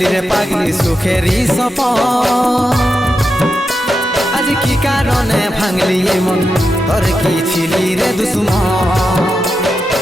রে পাগলি সুখেরই সপন আজ কি কারণে ভাঙলি মন? তোর কি ছিলি রে দুশ্মন?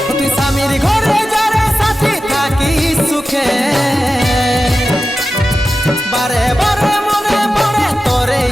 তুই স্বামীর ঘরে যারে সাথে থাকি সুখে। বারে বারে মনে তোরে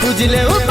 খুঁজলেও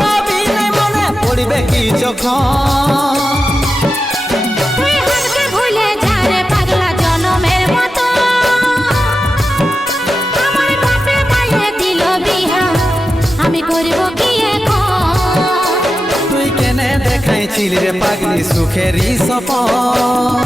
তুই কেনে দেখাইছিলি রে পাগলি সুখেরই সপন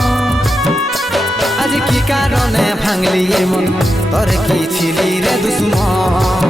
আজ কি কারণে ভাঙলি এ মন তোর কি ছিলি রে দুশ্মন?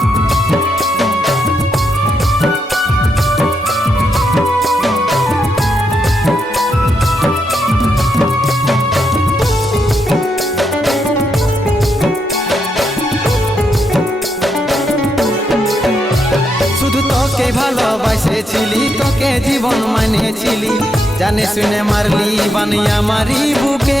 তোকে ভালোবাসেছিলি, তোকে জীবন মানেছিলি। জানে শুনে মারলি বানিয়া মারি বুকে।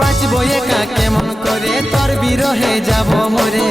বাঁচবো একা কেমন করে? তোর বিরহে যাব মরে।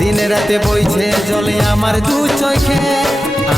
দিন রাতে বইছে জলে আমার দু চোখে,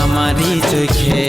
আমারই চোখে।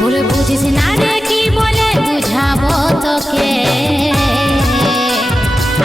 বলে বুঝিস না রে, কি বলে বুঝাবো তোকে?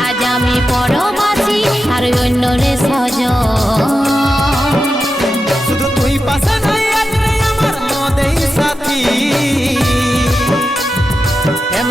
আজ আমি পরবাসী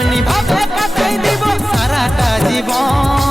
এমনি ভাবে কাটাই দিব সারাটা জীবন।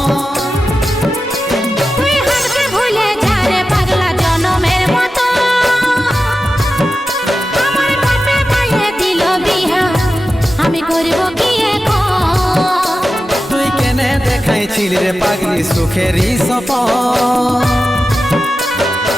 দেখাইছিলি রে পাগলি সুখেরই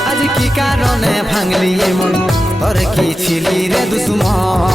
আজ কি কারণে ভাঙলি মন তোর কি ছিলি রে দুশ্মন?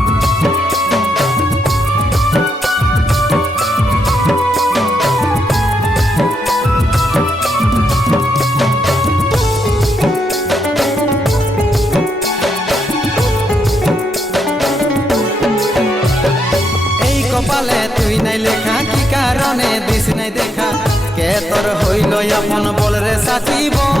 তোর হইল আপন বল রে সাথী বল।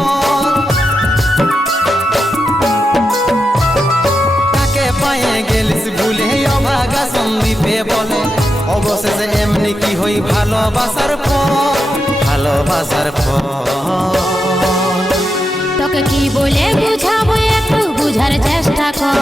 কাকে পায়ে গেলিস ভুলে অভাগা সন্দীপে বলে। অবশেষে এমনি কি হই ভালোবাসার ফল ভালোবাসার ফল তোকে কি বলে বুঝাবো একটু বুঝার চেষ্টা কর।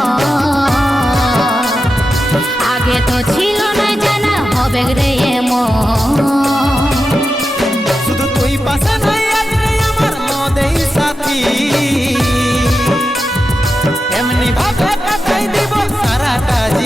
আগে তো ছিল না জানা, হবে রে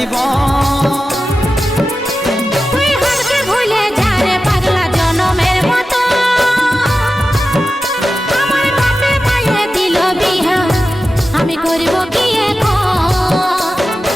এখন?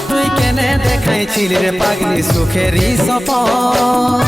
তুই কেনে দেখাইছিলি রে পাগলি সুখেরই সপন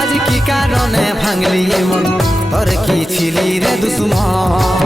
আজ কি কারণে ভাঙলি এ মন তোর কি ছিলি রে দুশ্মন?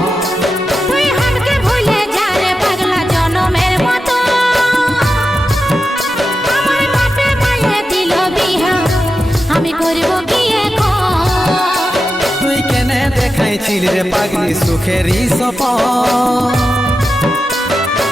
দেখাইছিলি রে পাগলি সুখেরই সপ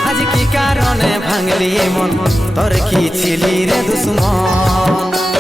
আজ কি কারণে ভাঙলি মন? তোর কি ছিলি রে দুশ্মন?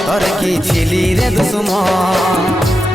তোর কি ছিলি রে দুশ্মন?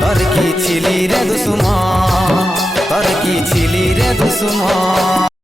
তোর কি ছিলি রে দুশ্মন? তোর কি ছিলি রে দুশ্মন?